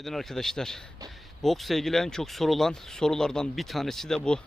Günaydın arkadaşlar. Boksla ilgili en çok sorulan sorulardan bir tanesi de bu.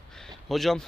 Hocam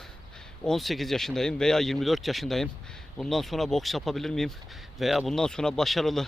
18 yaşındayım veya 24 yaşındayım. Bundan sonra boks yapabilir miyim? Veya bundan sonra başarılı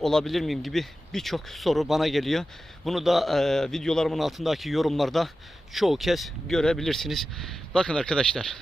olabilir miyim gibi birçok soru bana geliyor. Bunu da e, videolarımın altındaki yorumlarda çoğu kez görebilirsiniz. Bakın arkadaşlar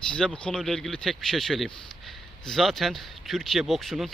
size bu konuyla ilgili tek bir şey söyleyeyim. Zaten Türkiye boksunun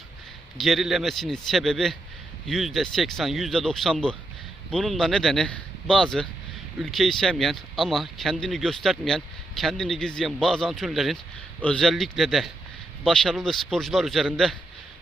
gerilemesinin sebebi %80, %90 bu. Bunun da nedeni bazı ülkeyi sevmeyen ama kendini göstermeyen, kendini gizleyen bazı antrenörlerin özellikle de başarılı sporcular üzerinde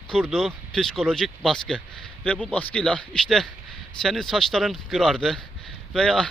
kurduğu psikolojik baskı. Ve bu baskıyla işte senin saçların kırardı veya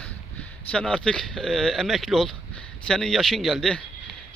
sen artık e, emekli ol, senin yaşın geldi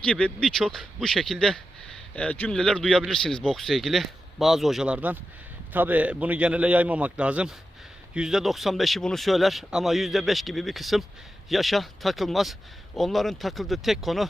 gibi birçok bu şekilde e, cümleler duyabilirsiniz boksla ilgili bazı hocalardan. Tabi bunu genele yaymamak lazım. %95'i bunu söyler ama %5 gibi bir kısım yaşa takılmaz. Onların takıldığı tek konu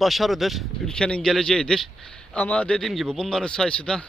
başarıdır, ülkenin geleceğidir. Ama dediğim gibi bunların sayısı da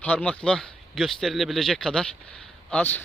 parmakla gösterilebilecek kadar az.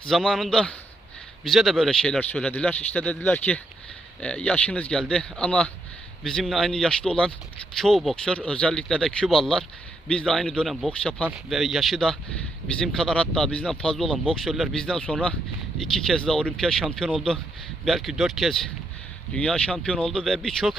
Zamanında bize de böyle şeyler söylediler. İşte dediler ki "E, yaşınız geldi ama bizimle aynı yaşta olan çoğu boksör özellikle de Kübalılar bizle aynı dönem boks yapan ve yaşı da bizim kadar hatta bizden fazla olan boksörler bizden sonra iki kez daha olimpiyat şampiyon oldu. Belki dört kez dünya şampiyon oldu ve birçok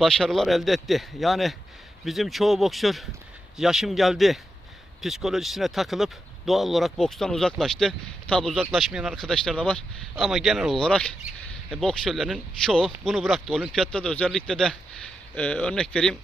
başarılar elde etti. Yani bizim çoğu boksör yaşım geldi psikolojisine takılıp doğal olarak bokstan uzaklaştı. Tabi uzaklaşmayan arkadaşlar da var ama genel olarak e, boksörlerin çoğu bunu bıraktı. Olimpiyatta da özellikle de e, örnek vereyim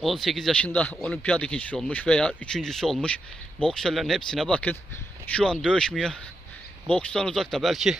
18 yaşında olimpiyat ikincisi olmuş veya üçüncüsü olmuş boksörlerin hepsine bakın. Şu an dövüşmüyor. Bokstan uzakta. Belki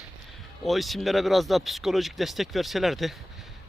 o isimlere biraz daha psikolojik destek verselerdi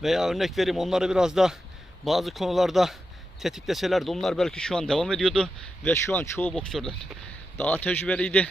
veya örnek vereyim onları biraz da bazı konularda tetikleselerdi onlar belki şu an devam ediyordu ve şu an çoğu boksörden daha tecrübeliydi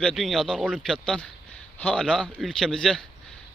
ve dünyadan olimpiyattan hala ülkemize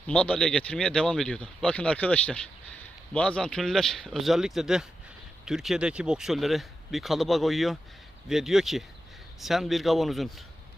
madalya getirmeye devam ediyordu. Bakın arkadaşlar bazı antrenörler özellikle de Türkiye'deki boksörleri bir kalıba koyuyor ve diyor ki sen bir kavanozun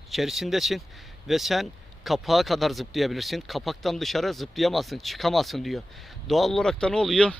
içerisindesin ve sen kapağa kadar zıplayabilirsin. Kapaktan dışarı zıplayamazsın, çıkamazsın diyor. Doğal olarak da ne oluyor?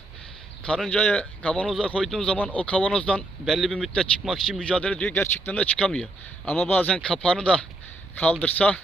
Karıncayı kavanoza koyduğun zaman o kavanozdan belli bir müddet çıkmak için mücadele ediyor. Gerçekten de çıkamıyor. Ama bazen kapağını da kaldırsa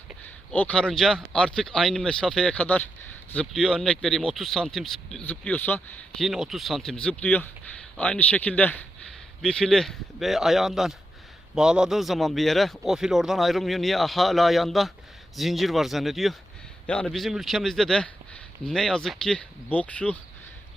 o karınca artık aynı mesafeye kadar zıplıyor. Örnek vereyim 30 santim zıp- zıplıyorsa yine 30 santim zıplıyor. Aynı şekilde bir fili ve ayağından bağladığın zaman bir yere o fil oradan ayrılmıyor. Niye? Hala ayağında zincir var zannediyor. Yani bizim ülkemizde de ne yazık ki boksu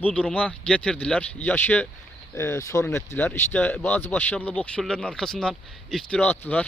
bu duruma getirdiler. Yaşı e, sorun ettiler. İşte bazı başarılı boksörlerin arkasından iftira attılar.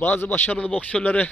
Bazı başarılı boksörleri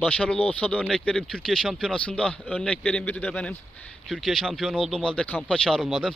başarılı olsa da örnek vereyim Türkiye şampiyonasında örnek vereyim biri de benim Türkiye şampiyonu olduğum halde kampa çağrılmadım.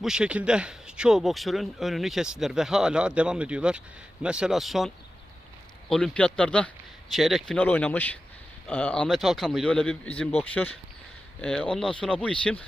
Bu şekilde çoğu boksörün önünü kestiler ve hala devam ediyorlar. Mesela son olimpiyatlarda çeyrek final oynamış. Ee, Ahmet Alkan mıydı öyle bir bizim boksör. Ee, Ondan sonra bu isim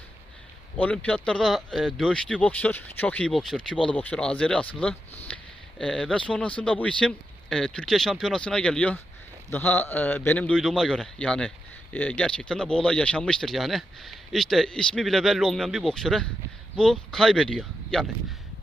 olimpiyatlarda e, dövüştüğü boksör, çok iyi boksör, Kübalı boksör, Azeri asıllı. Ve sonrasında bu isim e, Türkiye şampiyonasına geliyor. Daha e, benim duyduğuma göre yani e, gerçekten de bu olay yaşanmıştır yani. İşte ismi bile belli olmayan bir boksöre bu kaybediyor. Yani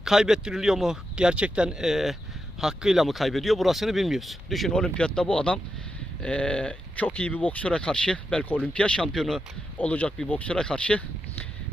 kaybettiriliyor mu gerçekten e, hakkıyla mı kaybediyor burasını bilmiyoruz. Düşün olimpiyatta bu adam e, çok iyi bir boksöre karşı belki olimpiyat şampiyonu olacak bir boksöre karşı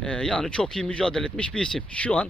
e, yani çok iyi mücadele etmiş bir isim. Şu an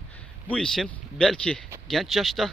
bu isim belki genç yaşta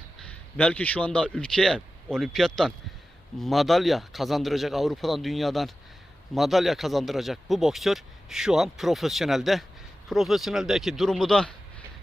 belki şu anda ülkeye olimpiyattan madalya kazandıracak Avrupa'dan dünyadan madalya kazandıracak bu boksör şu an profesyonelde. Profesyoneldeki durumu da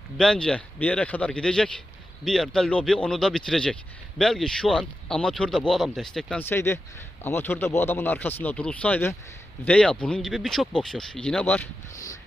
bence bir yere kadar gidecek. Bir yerde lobi onu da bitirecek. Belki şu an amatörde bu adam desteklenseydi, amatörde bu adamın arkasında durulsaydı veya bunun gibi birçok boksör yine var.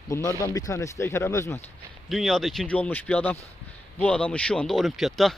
Bunlardan bir tanesi de Kerem Özmen. Dünyada ikinci olmuş bir adam. Bu adamın şu anda olimpiyatta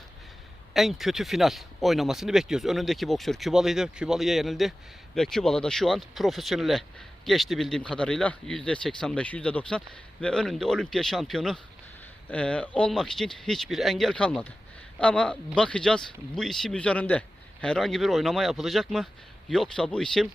en kötü final oynamasını bekliyoruz. Önündeki boksör Kübalıydı. Kübalı'ya yenildi ve Kübalı da şu an profesyonele geçti bildiğim kadarıyla %85, %90 ve önünde olimpiya şampiyonu e, olmak için hiçbir engel kalmadı. Ama bakacağız bu isim üzerinde herhangi bir oynama yapılacak mı? Yoksa bu isim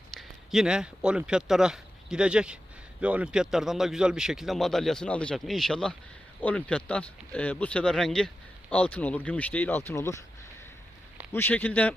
yine olimpiyatlara gidecek ve olimpiyatlardan da güzel bir şekilde madalyasını alacak mı? İnşallah olimpiyattan e, bu sefer rengi altın olur. Gümüş değil altın olur. Bu şekilde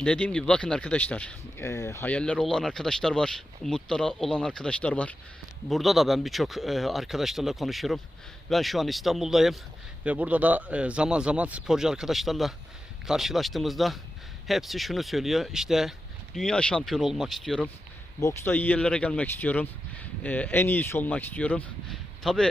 dediğim gibi bakın arkadaşlar e, hayaller olan arkadaşlar var. Umutlara olan arkadaşlar var. Burada da ben birçok e, arkadaşlarla konuşuyorum. Ben şu an İstanbul'dayım ve burada da e, zaman zaman sporcu arkadaşlarla karşılaştığımızda hepsi şunu söylüyor. İşte dünya şampiyonu olmak istiyorum. Boksta iyi yerlere gelmek istiyorum. E, en iyisi olmak istiyorum. Tabi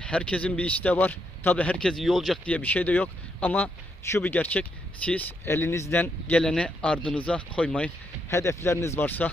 herkesin bir isteği var. Tabi herkes iyi olacak diye bir şey de yok. Ama şu bir gerçek. Siz elinizden geleni ardınıza koymayın. Hedefleriniz varsa,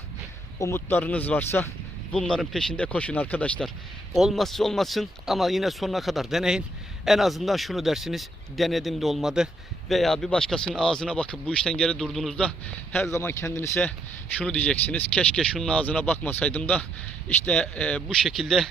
umutlarınız varsa bunların peşinde koşun arkadaşlar. Olmazsa olmasın ama yine sonuna kadar deneyin. En azından şunu dersiniz. Denedim de olmadı. Veya bir başkasının ağzına bakıp bu işten geri durduğunuzda her zaman kendinize şunu diyeceksiniz. Keşke şunun ağzına bakmasaydım da işte e, bu şekilde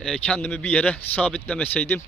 e, kendimi bir yere sabitlemeseydim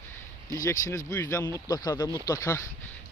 diyeceksiniz. Bu yüzden mutlaka da mutlaka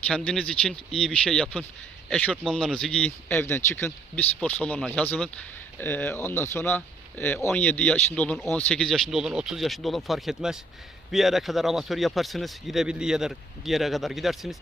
kendiniz için iyi bir şey yapın. Eşortmanlarınızı giyin, evden çıkın, bir spor salonuna yazılın. E, ondan sonra e, 17 yaşında olun, 18 yaşında olun, 30 yaşında olun fark etmez. Bir yere kadar amatör yaparsınız. Gidebildiği yere, yere kadar gidersiniz.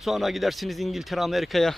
Sonra gidersiniz İngiltere, Amerika'ya.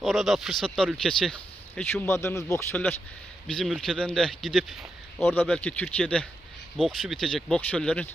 Orada fırsatlar ülkesi. Hiç ummadığınız boksörler bizim ülkeden de gidip orada belki Türkiye'de boksu bitecek boksörlerin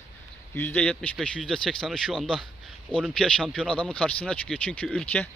%75, %80'ı şu anda olimpiya şampiyonu adamın karşısına çıkıyor. Çünkü ülke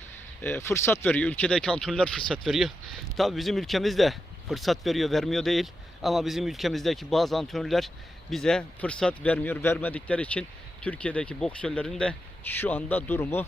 e, fırsat veriyor. Ülkedeki antrenörler fırsat veriyor. Tabii bizim ülkemiz de fırsat veriyor, vermiyor değil. Ama bizim ülkemizdeki bazı antrenörler bize fırsat vermiyor. Vermedikleri için Türkiye'deki boksörlerin de şu anda durumu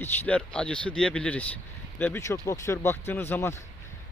içler acısı diyebiliriz. Ve birçok boksör baktığınız zaman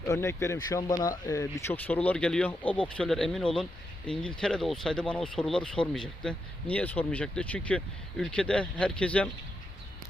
örnek vereyim şu an bana e, birçok sorular geliyor. O boksörler emin olun İngiltere'de olsaydı bana o soruları sormayacaktı. Niye sormayacaktı? Çünkü ülkede herkese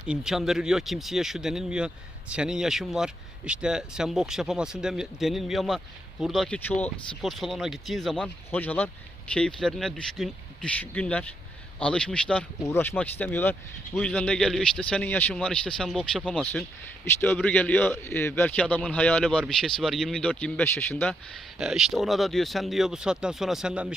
imkan veriliyor. Kimseye şu denilmiyor. Senin yaşın var. İşte sen boks yapamazsın denilmiyor ama buradaki çoğu spor salonuna gittiğin zaman hocalar keyiflerine düşkün düşkünler alışmışlar, uğraşmak istemiyorlar. Bu yüzden de geliyor işte senin yaşın var işte sen boks yapamazsın. İşte öbürü geliyor e, belki adamın hayali var bir şeysi var 24-25 yaşında. E, işte ona da diyor sen diyor bu saatten sonra senden bir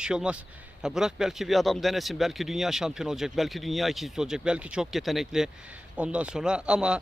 şey olmaz. Ya bırak belki bir adam denesin belki dünya şampiyonu olacak belki dünya ikincisi olacak belki çok yetenekli ondan sonra ama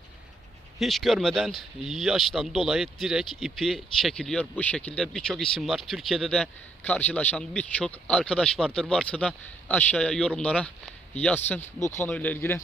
hiç görmeden yaştan dolayı direkt ipi çekiliyor. Bu şekilde birçok isim var. Türkiye'de de karşılaşan birçok arkadaş vardır. Varsa da aşağıya yorumlara yazsın bu konuyla ilgili.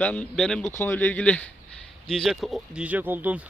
Ben benim bu konuyla ilgili diyecek diyecek olduğum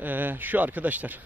e, şu arkadaşlar.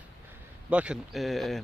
Bakın e,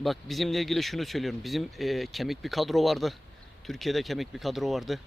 bak bizimle ilgili şunu söylüyorum. Bizim e, kemik bir kadro vardı. Türkiye'de kemik bir kadro vardı.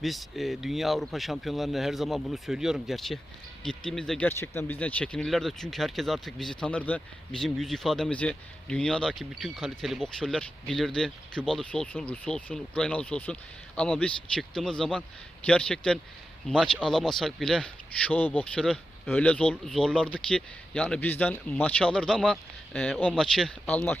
Biz e, Dünya Avrupa şampiyonlarına her zaman bunu söylüyorum gerçi. Gittiğimizde gerçekten bizden çekinirlerdi çünkü herkes artık bizi tanırdı. Bizim yüz ifademizi dünyadaki bütün kaliteli boksörler bilirdi. Kübalısı olsun, Rus olsun, Ukraynalısı olsun. Ama biz çıktığımız zaman gerçekten maç alamasak bile çoğu boksörü öyle zor, zorlardı ki yani bizden maçı alırdı ama e, o maçı almak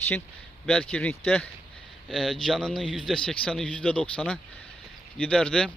için belki ringde e, canının %80'i %90'ı giderdi.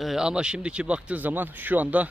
E, ama şimdiki baktığı zaman şu anda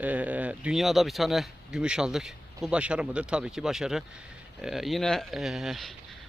e, dünyada bir tane gümüş aldık. Bu başarı mıdır? Tabii ki başarı. E, yine e,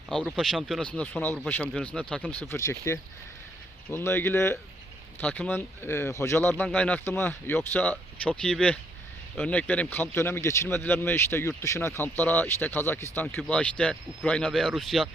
Avrupa Şampiyonası'nda son Avrupa Şampiyonası'nda takım sıfır çekti. Bununla ilgili takımın e, hocalardan kaynaklı mı yoksa çok iyi bir örnek vereyim kamp dönemi geçirmediler mi işte yurt dışına kamplara işte Kazakistan, Küba işte Ukrayna veya Rusya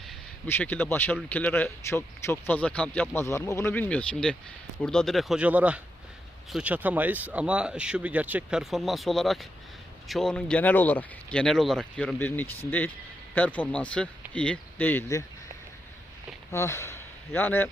bu şekilde başarılı ülkelere çok çok fazla kamp yapmazlar mı? Bunu bilmiyoruz. Şimdi burada direkt hocalara suç atamayız ama şu bir gerçek performans olarak çoğunun genel olarak genel olarak diyorum birinin ikisini değil performansı iyi değildi. Ah, yani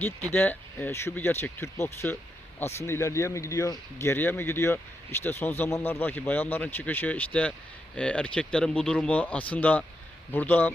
gitgide e, şu bir gerçek Türk boksu aslında ileriye mi gidiyor, geriye mi gidiyor? İşte son zamanlardaki bayanların çıkışı, işte e, erkeklerin bu durumu aslında burada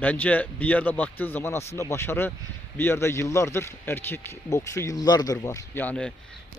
bence bir yerde baktığın zaman aslında başarı bir yerde yıllardır erkek boksu yıllardır var. Yani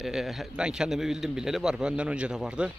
e, ben kendimi bildim bileli var. Benden önce de vardı.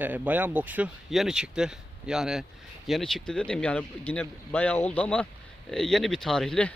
E, bayan boksu yeni çıktı. Yani yeni çıktı dedim yani yine bayağı oldu ama e, yeni bir tarihli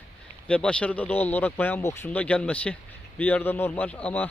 ve başarıda doğal olarak bayan boksunda gelmesi bir yerde normal ama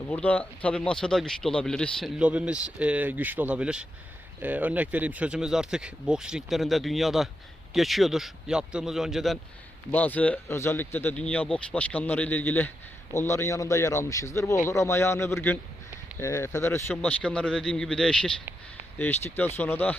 burada tabi masada güçlü olabiliriz. Lobimiz e, güçlü olabilir. e, örnek vereyim sözümüz artık boks ringlerinde dünyada geçiyordur. Yaptığımız önceden bazı özellikle de dünya boks başkanları ile ilgili onların yanında yer almışızdır. Bu olur ama yarın öbür gün e, federasyon başkanları dediğim gibi değişir. Değiştikten sonra da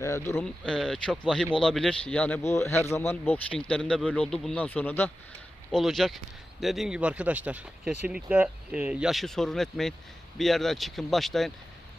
e, durum e, çok vahim olabilir. Yani bu her zaman boks ringlerinde böyle oldu. Bundan sonra da olacak. Dediğim gibi arkadaşlar kesinlikle e, yaşı sorun etmeyin. Bir yerden çıkın başlayın.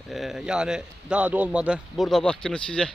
E, yani daha da olmadı. Burada baktınız size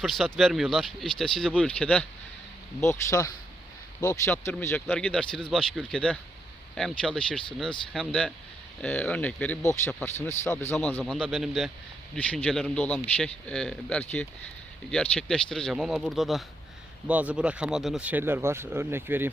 fırsat vermiyorlar. İşte sizi bu ülkede boksa boks yaptırmayacaklar. Gidersiniz başka ülkede hem çalışırsınız hem de e, örnek vereyim boks yaparsınız. Tabi zaman zaman da benim de düşüncelerimde olan bir şey. E, belki gerçekleştireceğim ama burada da bazı bırakamadığınız şeyler var. Örnek vereyim.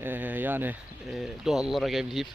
E, yani e, doğal olarak evliyim.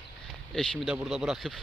Eşimi de burada bırakıp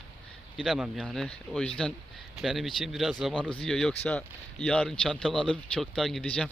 gidemem yani. O yüzden benim için biraz zaman uzuyor. Yoksa yarın çantamı alıp çoktan gideceğim.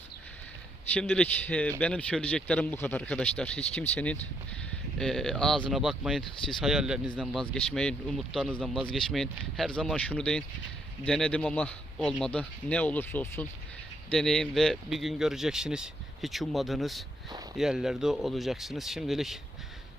Şimdilik e, benim söyleyeceklerim bu kadar arkadaşlar. Hiç kimsenin e, ağzına bakmayın. Siz hayallerinizden vazgeçmeyin. Umutlarınızdan vazgeçmeyin. Her zaman şunu deyin. Denedim ama olmadı. Ne olursa olsun deneyin ve bir gün göreceksiniz. Hiç ummadığınız yerlerde olacaksınız. Şimdilik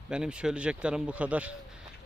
benim söyleyeceklerim bu kadar.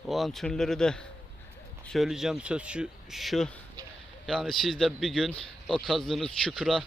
O antrenörleri de söyleyeceğim söz şu, şu. Yani siz de bir gün o kazdığınız çukura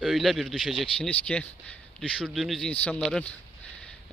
öyle bir düşeceksiniz ki düşürdüğünüz insanların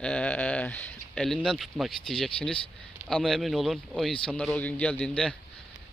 eee, elinden tutmak isteyeceksiniz. Ama emin olun o insanlar o gün geldiğinde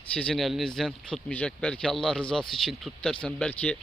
sizin elinizden tutmayacak. Belki Allah rızası için tut dersen belki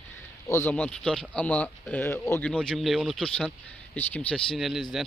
o zaman tutar ama eee, o gün o cümleyi unutursan hiç kimse sizin elinizden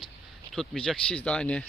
tutmayacak. Siz de aynı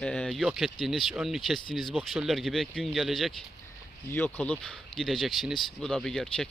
eee, yok ettiğiniz, önünü kestiğiniz boksörler gibi gün gelecek yok olup gideceksiniz. Bu da bir gerçek.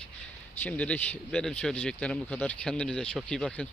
Şimdilik benim söyleyeceklerim bu kadar. Kendinize çok iyi bakın.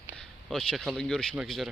Hoşçakalın. Görüşmek üzere.